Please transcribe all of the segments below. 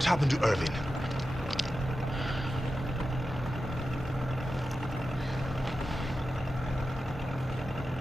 What happened to Irving?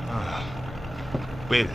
Ah. Well,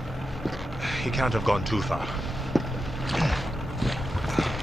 he can't have gone too far.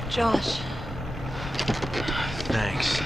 Josh. Thanks.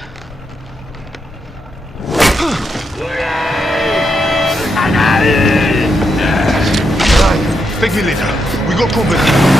Thank you later. We got company.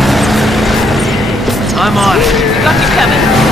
I'm on it. Got you, Kevin.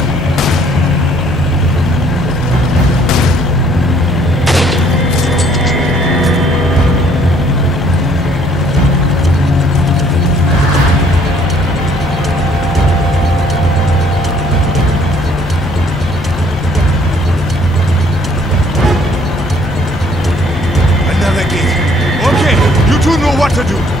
What to do.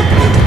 Okay,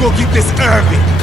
go get this Irving.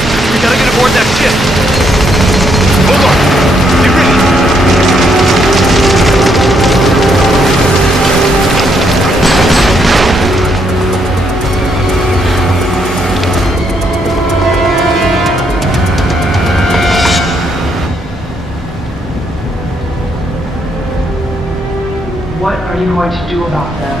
What are you going to do about them?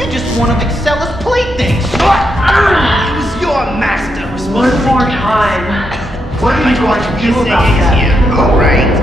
You're just one of Excella's playthings! What? It was your master who was supposed One more time. What are you going to do about them? here, alright?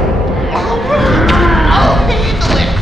Alright, I'll handle it!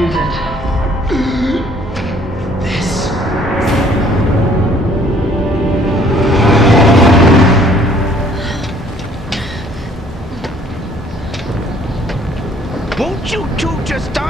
Use it.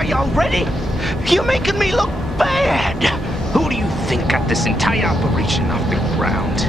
Just die already? You're making me look bad! Who do you think got this entire operation off the ground?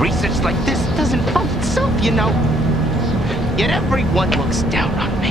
Research like this doesn't fund itself, you know. Yet everyone looks down on me.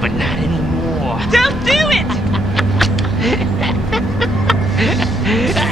But not anymore. Don't do it!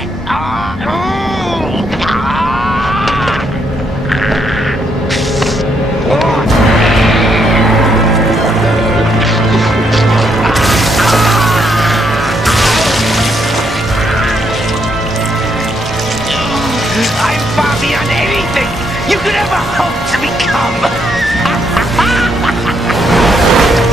Ah, oh.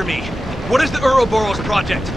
Answer me. What is the Ouroboros project?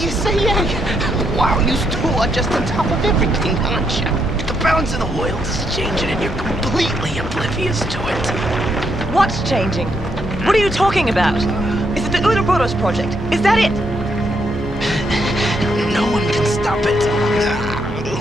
You say, yeah. Wow, you two are just on top of everything, aren't you? The balance of the world is changing and you're completely oblivious to it. What's changing? What are you talking about? Is it the Ouroboros project? Is that it? No one can stop it.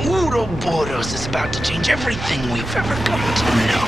Ouroboros is about to change everything we've ever come to know.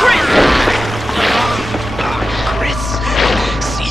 Chris! Chris.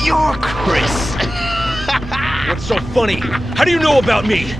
You're Chris. What's so funny? How do you know about me?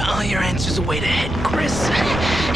All your answers away to head, Chris.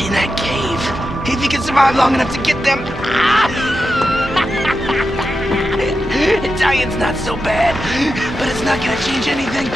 In that cave. If you can survive long enough to get them. Italian's not so bad, but it's not gonna change anything.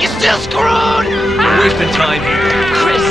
You're still screwed! We're wasting time here. Chris!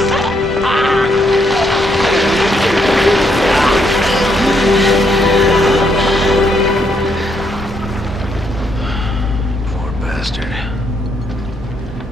Poor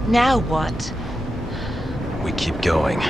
Now what? We keep going.